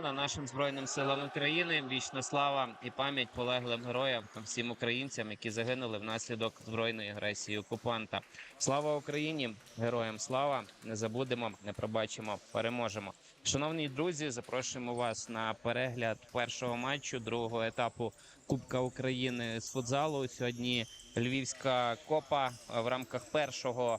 нашим збройним силам України. Вічна слава і пам'ять полеглим героям та всім українцям, які загинули внаслідок збройної агресії окупанта. Слава Україні! Героям слава! Не забудемо, не пробачимо, переможемо. Шановні друзі, запрошуємо вас на перегляд першого матчу другого етапу Кубка України з футзалу. Сьогодні Львівська копа в рамках першого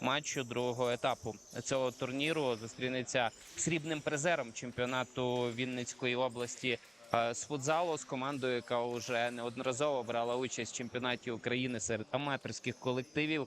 матчу другого етапу цього турніру зустрінеться срібним призером чемпіонату Вінницької області е, з футзалу з командою, яка вже неодноразово брала участь в чемпіонаті України серед аматорських колективів.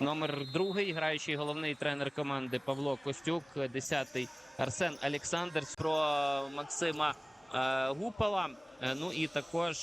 Номер другий, граючий головний тренер команди Павло Костюк, десятий Арсен Олександр про Максима е, Гупала. Е, Ну і також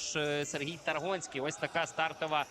Сергій Таргонський. Ось така стартова.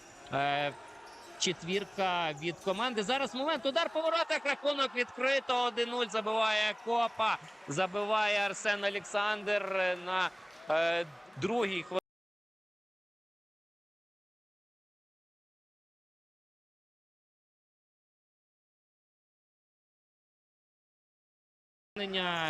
Четвірка від команди. Зараз момент. Удар по воротах. Рахунок відкрито. 1-0 забиває Копа. Забиває Арсен Олександр е, на е, другій хвилині.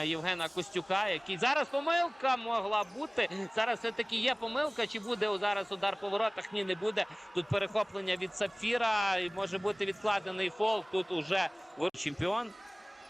Євгена Костюка, який зараз помилка могла бути. Зараз все таки є помилка. Чи буде зараз удар по воротах? Ні, не буде. Тут перехоплення від Сапфіра. і Може бути відкладений фол. Тут уже чемпіон.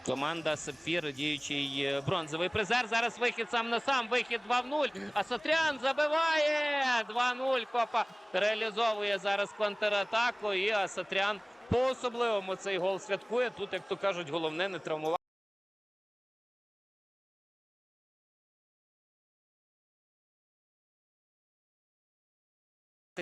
Команда Сапфір, діючий е, бронзовий призер. Зараз вихід сам на сам. Вихід 2 в 0. А Сатрян забиває 2-0. Копа реалізовує зараз контратаку. І Асатрян по особливому цей гол святкує. Тут, як то кажуть, головне не травмувати.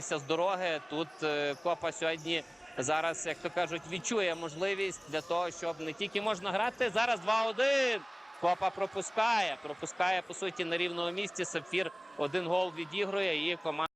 З дороги. Тут е, Копа сьогодні зараз, як то кажуть, відчує можливість для того, щоб не тільки можна грати. Зараз 2-1. Копа пропускає. Пропускає, по суті, на рівному місці. Сапфір один гол відігрує і команда.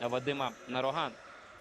Вадима Нароган.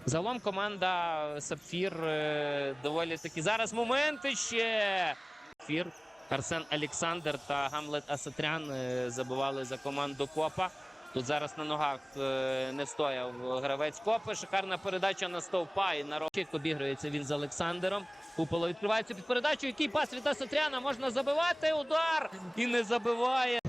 Загалом команда Сапфір е, доволі таки зараз моменти ще. Сапфір, Арсен Олександр та Гамлет Асатрян е, забивали за команду Копа. Тут зараз на ногах е, не встояв гравець Копи. Шикарна передача на стовпа і на рочик обігрується він з Олександром. Куполо відкривається під передачу. Який пас від Асатряна можна забивати. Удар і не забиває.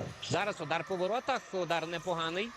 Зараз удар по воротах. Удар непоганий.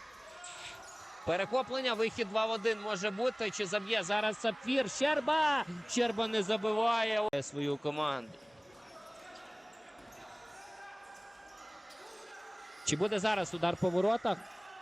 Перехоплення, вихід 2 в 1 може бути. Чи заб'є зараз Сапфір? Щерба! Щерба не забиває свою команду. Чи буде зараз удар по воротах?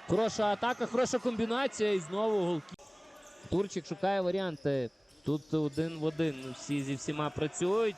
Хороша атака, хороша комбінація і знову голки. Турчик шукає варіанти. Тут один в один. Всі зі всіма працюють.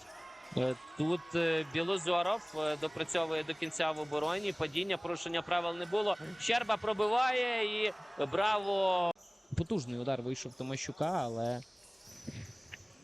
Е, Тут е, Білозоров е, допрацьовує до кінця в обороні. Падіння, порушення правил не було. Щерба пробиває і браво. Потужний удар вийшов Томащука, але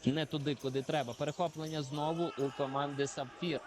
не туди, куди треба. Перехоплення знову у команди Сапфір.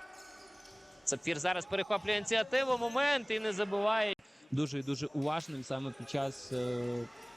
Сапфір зараз перехоплює ініціативу. Момент і не забуває. Дуже і дуже уважним саме під час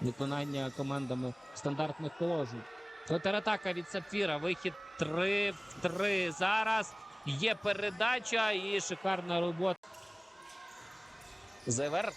виконання командами стандартних положень. Контратака від Сапфіра. Вихід 3 в 3. Зараз є передача і шикарна робота. Зивер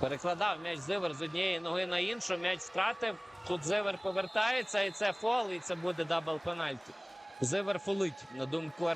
перекладав м'яч Зивер з однієї ноги на іншу. М'яч втратив. Тут Зивер повертається, і це фол, і це буде дабл пенальті. Зивер фолить на думку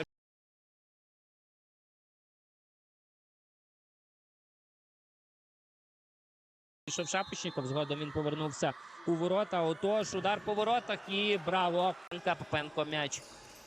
Пішов Шапочников, згодом він повернувся у ворота. Отож, удар по воротах і браво. Попенко м'яч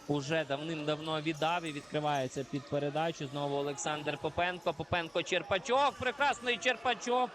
уже давним-давно віддав і відкривається під передачу. Знову Олександр Попенко. Попенко Черпачок. Прекрасний Черпачок.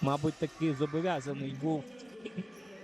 Мабуть, таки зобов'язаний був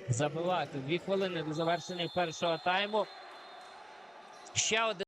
забивати. Дві хвилини до завершення першого тайму. Ще один.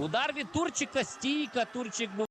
Удар від Турчика, стійка. Турчик був.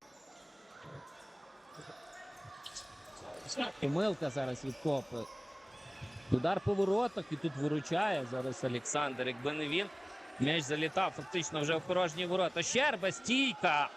Помилка зараз від Копи. Удар по воротах і тут виручає зараз Олександр. Якби не він, м'яч залітав фактично вже в порожні ворота. Щерба, стійка.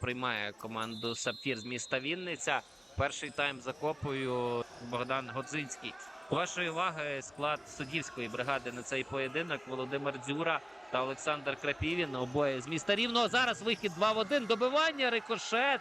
Приймає команду Сапфір з міста Вінниця. Перший тайм за копою Богдан Годзинський Вашої уваги склад суддівської бригади на цей поєдинок Володимир Дзюра та Олександр Крапівін. Обоє з міста Рівного. Зараз вихід 2 в 1. Добивання, рикошет.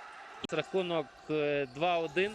Рахунок е, 2-1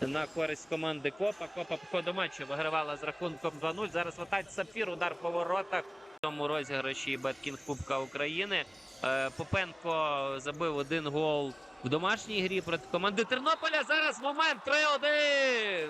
на користь команди Копа. Копа по ходу матчу вигравала з рахунком 2-0. Зараз в Сапфір, удар по воротах. В цьому розіграші Беткінг Кубка України. Е, Попенко забив один гол в домашній грі проти команди Тернополя. Зараз момент 3-1.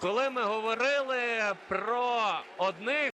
Коли ми говорили про одних.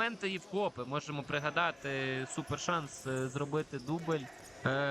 Моменти і вкопи можемо пригадати супершанс е, зробити дубль е,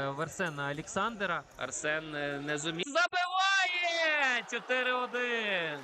в Арсена Олександра. Арсен е, не зумів. Забиває! 4-1.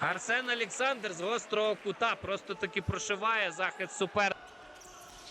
Арсен Олександр з гострого кута просто таки прошиває захист супер.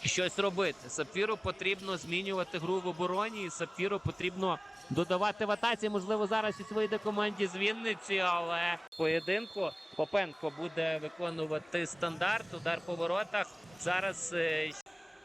Щось робити. Сапфіру потрібно змінювати гру в обороні. І Сапфіру потрібно додавати в атаці. Можливо, зараз щось вийде команді з Вінниці, але поєдинку Попенко буде виконувати стандарт. Удар по воротах. Зараз е,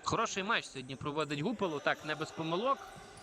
хороший матч сьогодні проводить Гупелу. Так, не без помилок.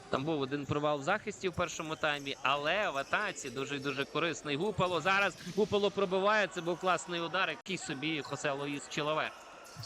Там був один провал в захисті в першому таймі, але в атаці дуже дуже корисний Гупало. Зараз Гупало пробиває. Це був класний удар, який собі Хосе Лоїс Чоловер в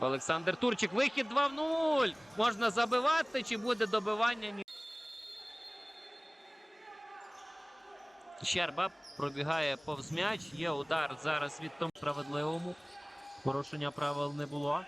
Олександр Турчик. Вихід 2 в 0. Можна забивати, чи буде добивання? Ні. Щерба пробігає повз м'яч. Є удар зараз від тому справедливому. Порушення правил не було.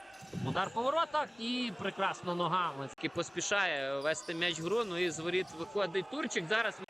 Удар по воротах і прекрасно ногами. Поспішає вести м'яч в гру. Ну і з воріт виходить Турчик. Зараз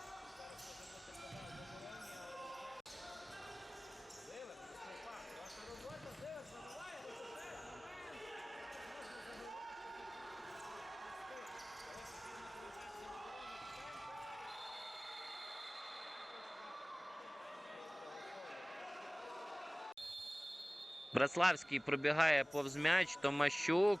Браславський пробігає повз м'яч. Томащук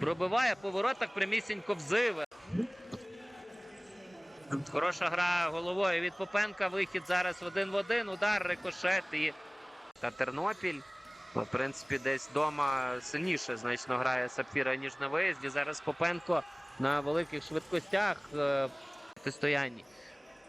пробиває по воротах прямісінько в зиве. Хороша гра головою від Попенка. Вихід зараз один в один. Удар, рикошет і та Тернопіль. В принципі, десь вдома сильніше значно грає Сапфіра, ніж на виїзді. Зараз Попенко на великих швидкостях е, протистоянні.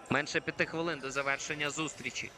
Менше п'яти хвилин до завершення зустрічі.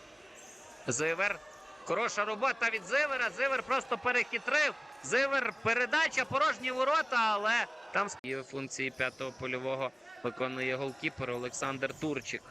Зивер. Хороша робота від Зивера. Зивер просто перехитрив. Зивер передача, порожні ворота, але там свої функції п'ятого польового виконує голкіпер Олександр Турчик.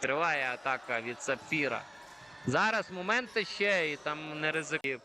Триває атака від Сапфіра. Зараз моменти ще і там не ризикує.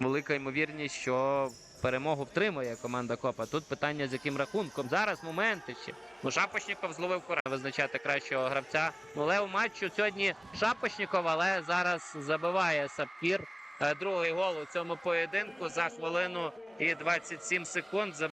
Велика ймовірність, що перемогу втримує команда Копа. Тут питання з яким рахунком. Зараз моменти ще. Ну, Шапошніков зловив кора визначати кращого гравця. Ну, Лев матчу сьогодні Шапошніков, але зараз забиває Сапфір. Е, Другий гол у цьому поєдинку за хвилину і 27 секунд. За-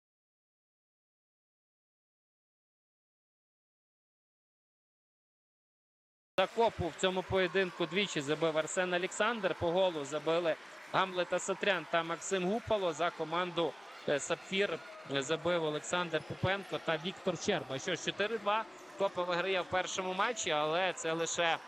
За в цьому поєдинку двічі забив Арсен Олександр. По голу забили Гамлета Сатрян та Максим Гупало. За команду Сапфір е, забив Олександр Попенко та Віктор Черба. Що ж, 4-2. Копа виграє в першому матчі, але це лише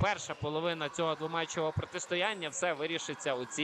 перша половина цього двоматчевого протистояння. Все вирішиться у цій.